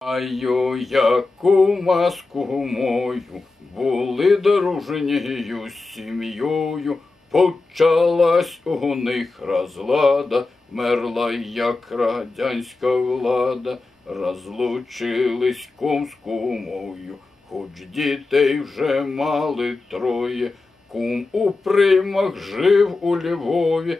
Аю, яку маску мою, були дружнею сім'єю, почалась у них розлада, мерла, як радянська влада, розлучились кум з кумою, хоч дітей вже мали троє, кум у приймах жив у Львові,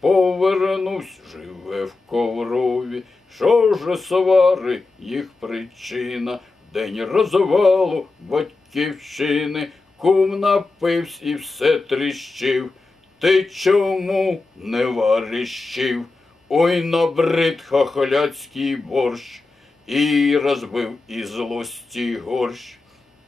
повернусь, живе в коврові. Що ж свари їх причина? День розвалу батьківщини, кум напивсь і все тріщив. Ти чому не варіщив? Ой, набрид хохоляцький борщ, і розбив із злості горщ.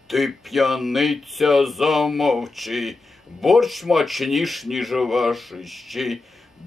Ти п'яниця замовчи, борщ смачніш, ніж ваші щі.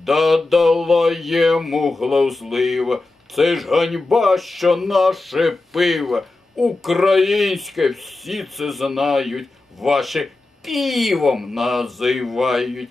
Да дала йому глузлива, це ж ганьба, що наше пиво. Українське всі це знають, ваше півом називають.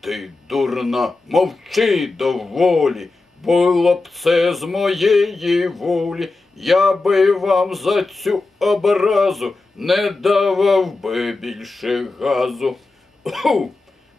Ти, дурна, мовчи доволі, було б це з моєї волі. Я би вам за цю образу не давав би більше газу.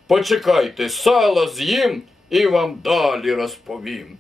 Почекайте, сало з'їм і вам далі розповім.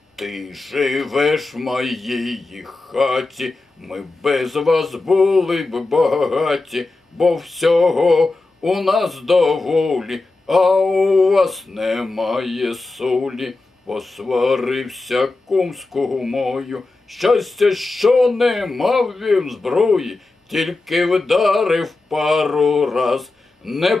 Ти живеш в моїй хаті, ми без вас були б багаті, бо всього у нас доволі, а у вас немає солі. Посварився кум з кумою, щастя, що не мав він зброї, тільки вдарив пару раз, не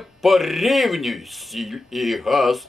порівнюй сіль і газ.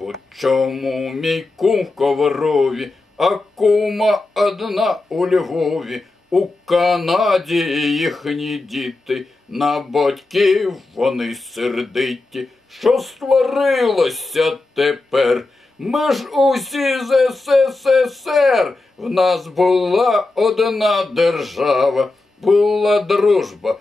От чому мій кум в коврові, а кума одна у Львові, у Канаді їхні діти, на батьків вони сердиті. Що створилося тепер? Ми ж усі з СССР, в нас була одна держава, була дружба,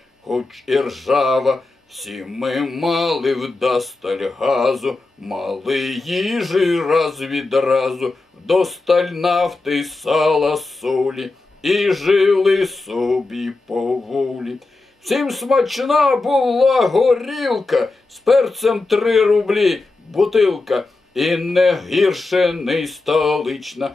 хоч і ржава. Всі ми мали вдосталь газу, мали їжі раз відразу, вдосталь нафти, сала, солі, і жили собі поволі. Всім смачна була горілка з перцем три рублі бутилка, і не гірше не столична.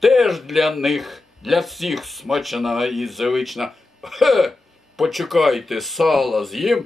Теж для них, для всіх смачна і звична. Хе, почекайте, сала з'їм.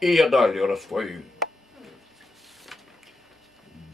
І я далі розповім.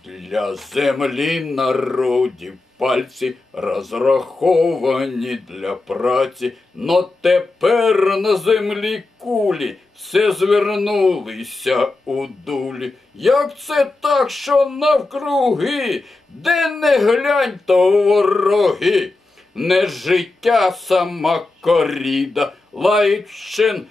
Для землі народів пальці розраховані для праці, но тепер на землі кулі все звернулися у дулі. Як це так, що навкруги, де не глянь, то вороги? Не життя сама коріда, лайчин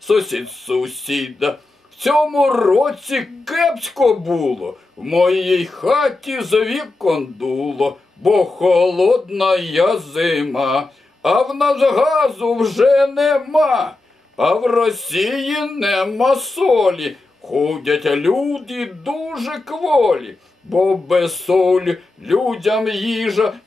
сусід сусіда. Цьому році кепсько було, в моїй хаті за вікон дуло, бо холодна я зима, а в нас газу вже нема, а в Росії нема солі. Ходять люди дуже кволі, бо без солі людям їжа,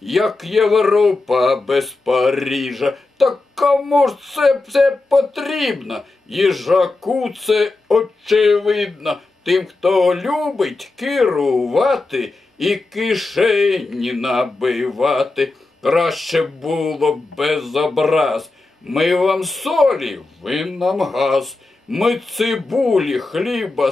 як Європа без Парижа. Так кому ж це все потрібно? Їжаку це очевидно, тим, хто любить керувати і кишені набивати. Краще було б без образ. Ми вам солі, ви нам газ. Ми цибулі, хліба,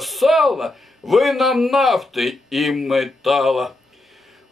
сала, ви нам нафти і метала.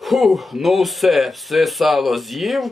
Фух, ну все, все сало з'їв.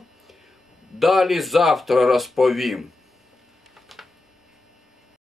Далі завтра розповім.